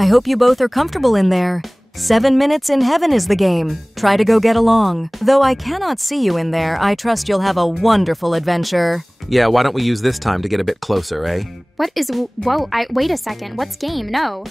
I hope you both are comfortable in there. Seven minutes in heaven is the game. Try to go get along. Though I cannot see you in there, I trust you'll have a wonderful adventure. Yeah, why don't we use this time to get a bit closer, eh? What is. Whoa, I. Wait a second. What's game? No.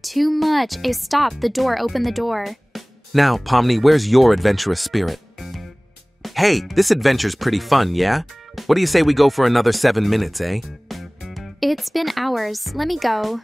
Too much. Eh, stop. The door. Open the door. Now, Pomni, where's your adventurous spirit? Hey, this adventure's pretty fun, yeah? What do you say we go for another seven minutes, eh? It's been hours. Let me go.